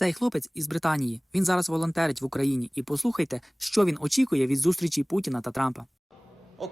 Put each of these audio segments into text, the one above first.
Цей хлопець із Британії. Він зараз волонтерить в Україні. І послухайте, що він очікує від зустрічі Путіна та Трампа.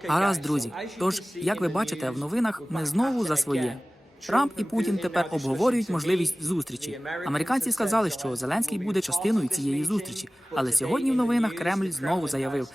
Гаразд, друзі. Тож, як ви бачите, в новинах ми знову за своє. Трамп і Путін тепер обговорюють можливість зустрічі. Американці сказали, що Зеленський буде частиною цієї зустрічі. Але сьогодні в новинах Кремль знову заявив,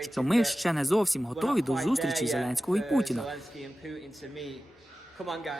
що ми ще не зовсім готові до зустрічі Зеленського і Путіна.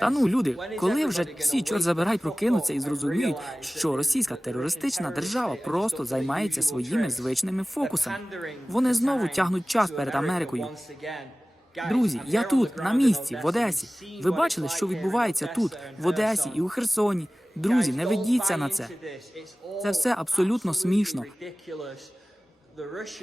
Та ну, люди, коли вже всі чорт забирай прокинуться і зрозуміють, що російська терористична держава просто займається своїми звичними фокусами. Вони знову тягнуть час перед Америкою. Друзі, я тут на місці в Одесі. Ви бачили, що відбувається тут, в Одесі і у Херсоні. Друзі, не ведіться на це. Це все абсолютно смішно.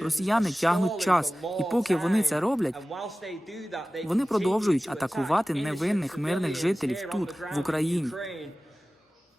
Росіяни тягнуть час, і поки вони це роблять, вони продовжують атакувати невинних мирних жителів тут, в Україні.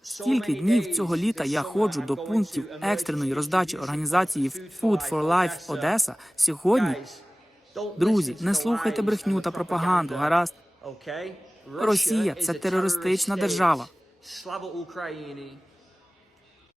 Стільки днів цього літа я ходжу до пунктів екстреної роздачі організації Food for Life Одеса. Сьогодні, друзі, не слухайте брехню та пропаганду. Гаразд, Росія це терористична держава.